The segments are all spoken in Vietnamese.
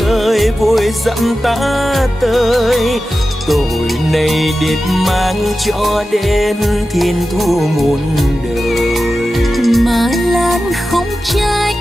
đời vội dặm ta tới. Tội này điệp mang cho đến thiên thu muôn đời. Mà lan không trách.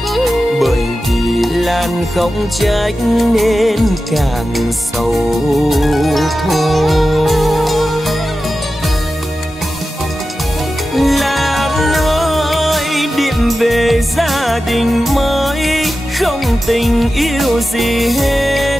Bởi vì lan không trách nên càng sầu thôi. Về gia đình mới tình yêu gì hết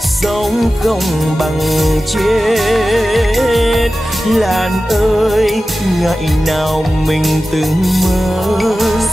sống không bằng chết. Lan ơi ngày nào mình từng mơ.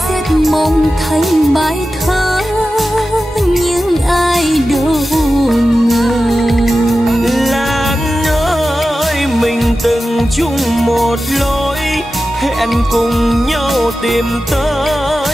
Xét mong thành bài thơ nhưng ai đâu ngờ. Lan ơi mình từng chung một lối hẹn cùng nhau tìm tới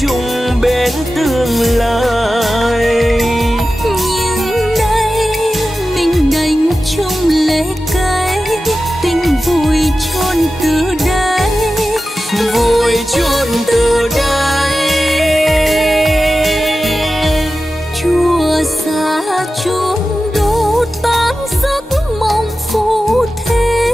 chung bên tương lai.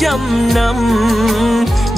Trăm năm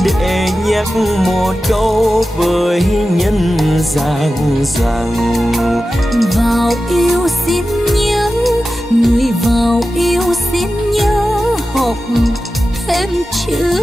để nhắc một câu với nhân gian rằng, vào yêu xin nhớ, người vào yêu xin nhớ học thêm chữ.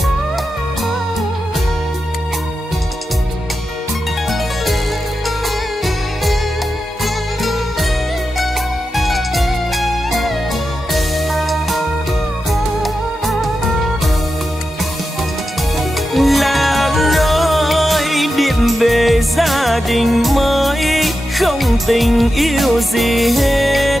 Yêu gì hết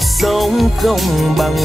sống không bằng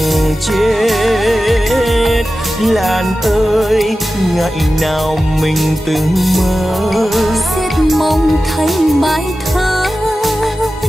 chết. Lan ơi ngày nào mình từng mơ. Xét mong thành bài thơ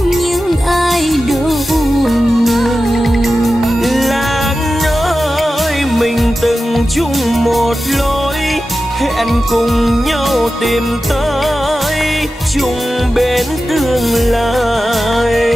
nhưng ai đâu ngờ? Lan ơi mình từng chung một lối hẹn cùng nhau tìm tới chung bên tương lai.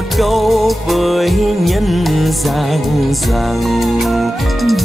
Một câu với nhân gian rằng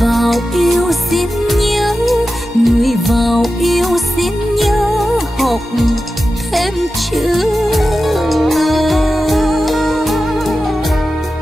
vào yêu xin nhớ người vào yêu xin nhớ học thêm chữ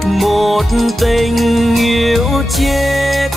một tình yêu chết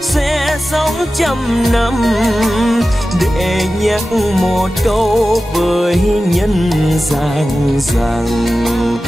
sẽ sống trăm năm để nhắc một câu với nhân gian rằng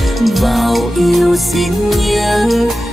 vào yêu xin nhớ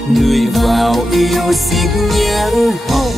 người vào yêu xin nhớ học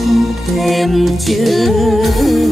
thêm chữ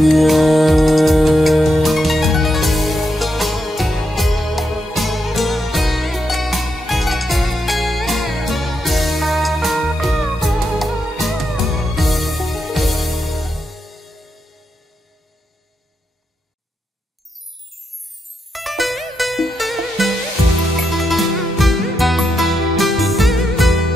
ngờ.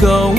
không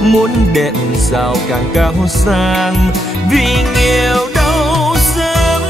muốn đệm rào càng cao sang. Vì nghèo đau giấc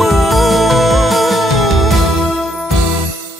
mơ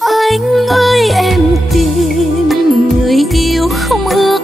anh ơi em tìm người yêu không ước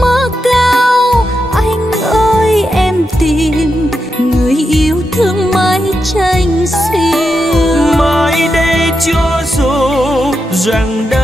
mơ cao. Anh ơi em tìm người yêu thương mãi tranh xiêu mai đây cho dù rằng đã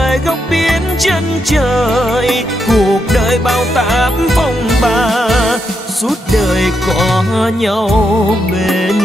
biến chân trời, cuộc đời bao tám phong ba, suốt đời có nhau bên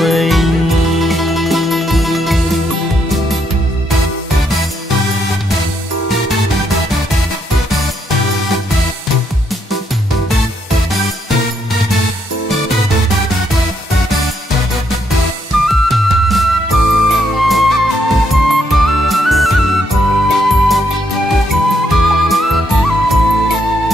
mình.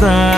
That.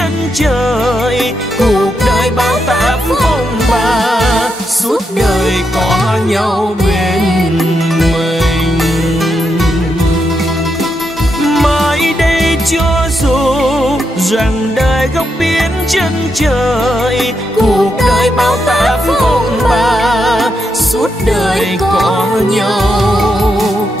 khóc biến chân trời cuộc đời bao ta phong ba suốt đời có nhau.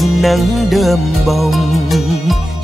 Tờ nắng đơm bồng,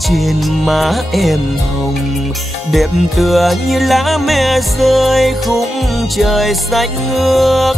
trên má em hồng. Đẹp tựa như lá me rơi, khung trời xanh ước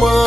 mơ.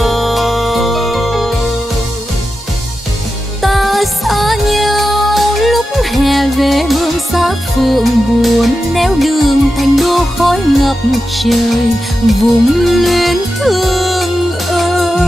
Ta xa nhau, lúc hè về hương xác phượng buồn neo đường thành đô khói ngập trời, vùng luyến thương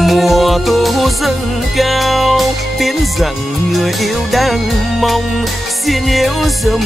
mùa thu dâng cao tiếng rằng người yêu đang mong. Xin yêu dùm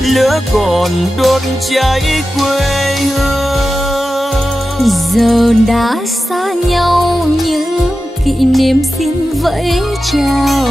lửa còn đốt cháy quê hương. Giờ đã xa nhau những kỷ niệm xin vẫy chào.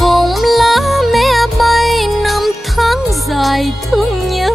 Vòng lá mẹ bay năm tháng dài thương nhớ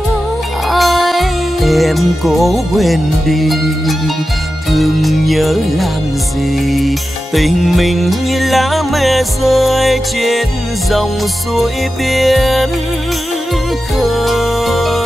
ai. Em cố quên đi thương nhớ làm gì? Tình mình như lá me rơi trên dòng suối biến khơi.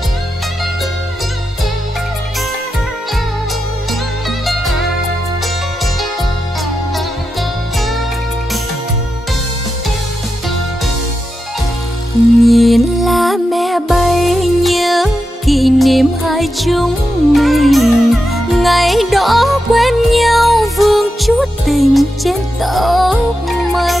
Tình trên tóc mây.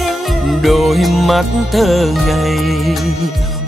Đôi mắt thơ ngày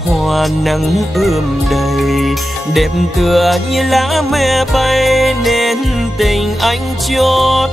hoa nắng ươm đầy. Đẹp tựa như lá me bay nên tình anh chốt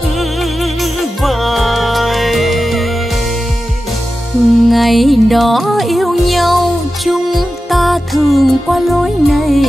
vai. Ngày đó yêu nhau chúng ta thường qua lối này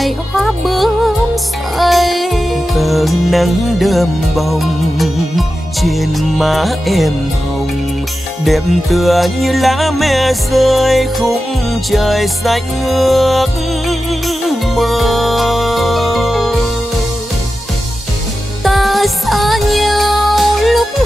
hài hoa bướm say. Tờ nắng đơm bồng trên má em hồng. Đẹp tựa như lá me rơi khung trời xanh ước mơ.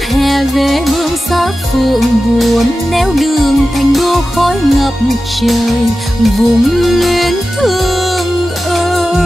Hè về hương sắc phượng buồn neo đường thành đô khói ngập trời vùng luyến thương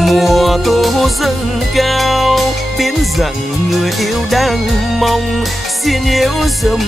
mùa thu dâng cao biến rằng người yêu đang mong. Xin yêu dùm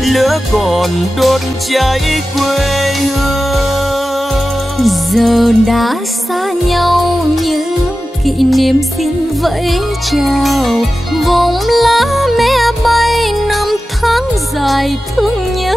lửa còn đốt cháy quê hương. Giờ đã xa nhau những kỷ niệm xin vẫy chào. Vòng lá mẹ bay năm tháng dài thương nhớ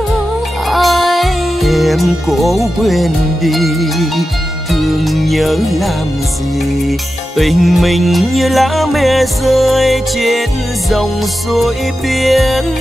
ai. Em cố quên đi thương nhớ làm gì? Tình mình như lá me rơi trên dòng suối biển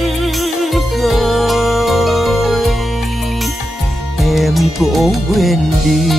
khơi. Em cố quên đi,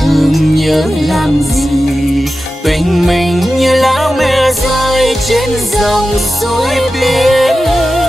thương nhớ làm gì? Tình mình như lá me rơi trên dòng suối biển khơi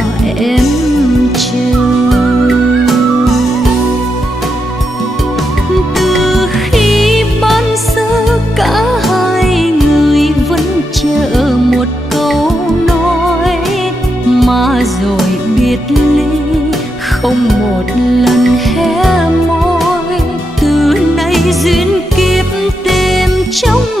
rồi biệt ly không một lần hé môi. Từ nay duyên kiếp tìm trong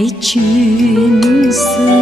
ngày chuyện xưa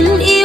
thân yêu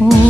đầy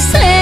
ser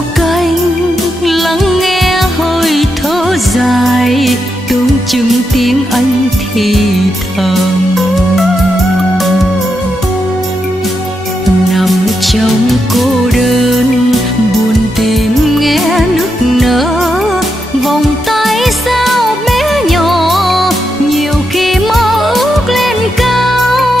cô đơn, buồn tìm nghe nước nở. Vòng tay sao bé nhỏ, nhiều khi mơ ước lên cao.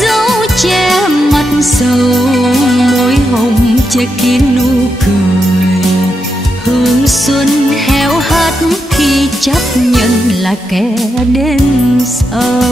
Dấu che mặt sầu, môi hồng che kín nụ cười. Hương xuân héo hắt khi chấp nhận là kẻ đến sau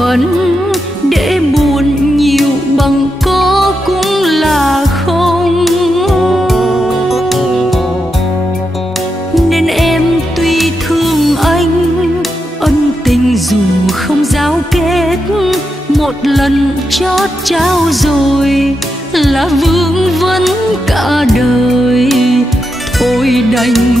thôi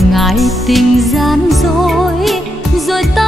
còn ngại tình gian dối rồi ta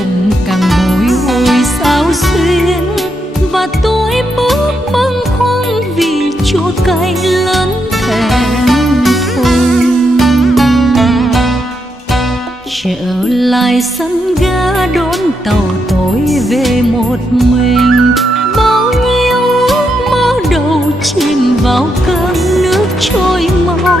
lại sân ga đón tàu tối về một mình. Bao nhiêu ước mơ đầu chìm vào cơn nước trôi mau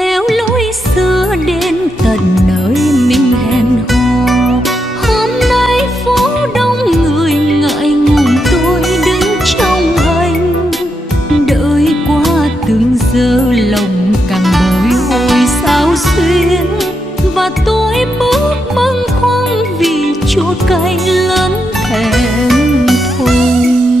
cây lớn thèm thùng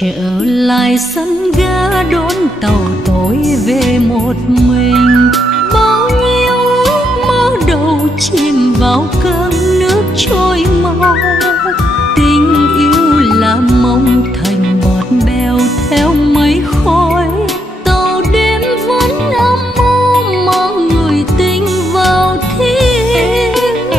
trở lại sân ga đón tàu tối về một mình.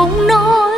không nói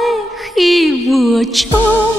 khi vừa trống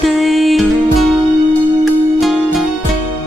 tình.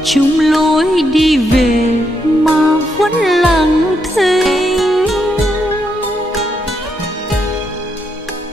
Chung lối đi về mà vẫn lặng thinh.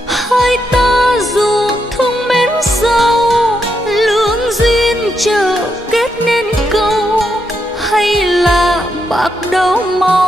Hai ta dù thương mến sâu, lương duyên chờ kết nên câu, hay là bạc đầu mau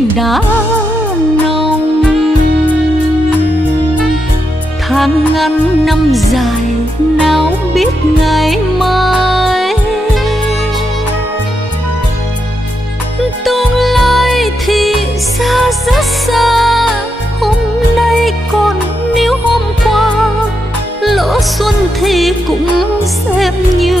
em như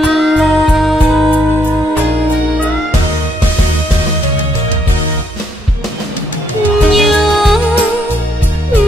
là nhớ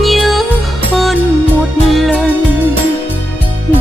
nhớ hơn một lần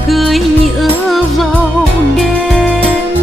gửi nhớ vào đêm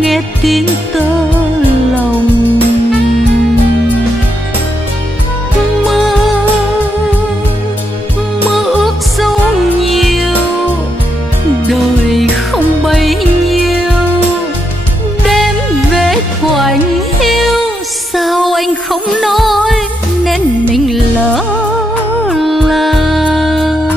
nghe tiếng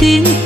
的